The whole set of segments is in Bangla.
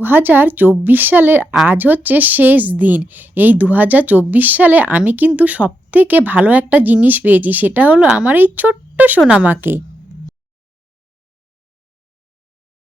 দু হাজার চব্বিশ সালের আজ হচ্ছে শেষ দিন। এই দু হাজার চব্বিশ সালে আমি কিন্তু সব থেকে ভালো একটা জিনিস পেয়েছি, সেটা হলো আমার এই ছোট্ট সোনামাকে।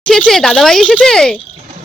এসেছে, দাদাভাই এসেছে?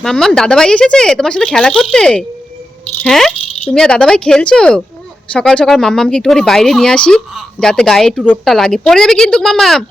মাম্মাম, দাদাভাই এসেছে? তোমার সাথে খেলা করতে? হ্যাঁ? তুমি আর দাদাভাই খেলছো? সকাল সকাল মাম্মামকে একটুখানি বাইরে নিয়ে আসি, যাতে গায়ে একটু রোদটা লাগে। পড়ে যাবে কিন্তু মাম্মাম।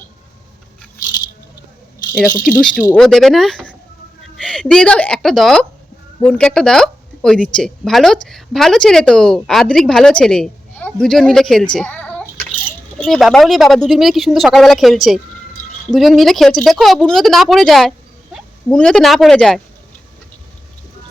এরকম কি দুষ্টু? ও দেবে না? দিয়ে দাও, একটা দাও। বোনকে একটা দাও, ওই দিচ্ছে। ভালো ভালো ছেলে তো, আদ্রিক ভালো ছেলে। দুজন মিলে খেলছে। ওরে বাবা ওরে বাবা দুজন মিলে কি সুন্দর সকালবেলা খেলছে। দুজন মিলে খেলছে। দেখো, বুনু যাতে না পড়ে যায়। বুনু যাতে না পড়ে যায়।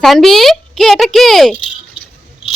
সানভি, কে এটা কে?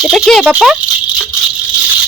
এটা কে বাপা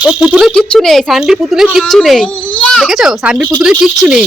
ও পুতুলের কিচ্ছু নেই, সানভির পুতুলের কিচ্ছু নেই। দেখেছ? সানভির পুতুলের কিচ্ছু নেই।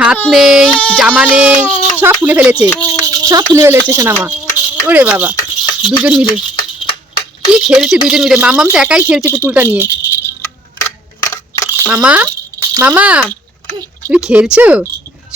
হাত নেই, জামা নেই, সব খুলে ফেলেছে, সব খুলে ফেলেছে সোনামা। ওরে বাবা, দুজন মিলে। কি খেলছে দুজন মিলে? মামাম তো একাই খেলছে পুতুলটা নিয়ে। মামা মামা তুমি খেলছো?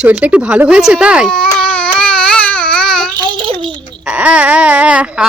শরীরটা একটু ভালো হয়েছে তাই?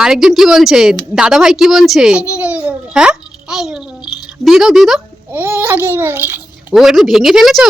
আরেকজন কি বলছে? দাদা ভাই কি বলছে? হ্যাঁ? দিয়ে দাও দিয়ে দাও। ও, এটা ভেঙে ফেলেছো?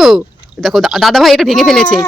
দেখো দাদা ভাই এটা ভেঙে ফেলেছে।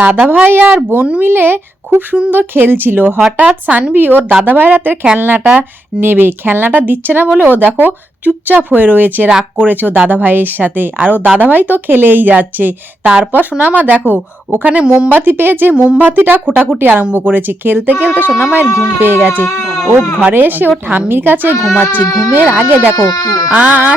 দাদাভাই আর বোন মিলে খুব সুন্দর খেলছিল। হঠাৎ সানভি ওর দাদাভাইয়ের হাতের খেলনাটা নেবে। খেলনাটা দিচ্ছে না বলে ও দেখো চুপচাপ হয়ে রয়েছে রাগ করেছে ও দাদাভাইয়ের সাথে। আর ও দাদাভাই তো খেলেই যাচ্ছে। তারপর সোনামা দেখো ওখানে মোমবাতি পেয়েছে মোমবাতিটা খোটাখুটি আরম্ভ করেছে। খেলতে খেলতে সোনামায়ের ঘুম পেয়ে গেছে। ও ঘরে এসে ও ঠাম্মির কাছে ঘুমাচ্ছে। ঘুমের আগে দেখো আ আ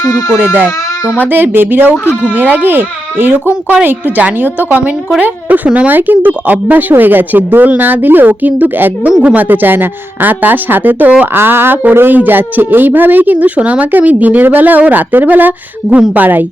শুরু করে দেয়। তোমাদের বেবিরাও কি ঘুমের আগে এইরকম করে একটু জানিও তো কমেন্ট করে। তো সোনামায় কিন্তু অভ্যাস হয়ে গেছে দোল না দিলে ও কিন্তু একদম ঘুমাতে চায় না। আর তার সাথে তো আ করেই যাচ্ছে। এইভাবেই কিন্তু সোনামাকে আমি দিনের বেলা ও রাতের বেলা ঘুম পাড়াই।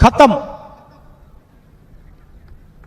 খতম।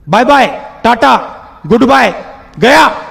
Bye bye tata good bye. ગયા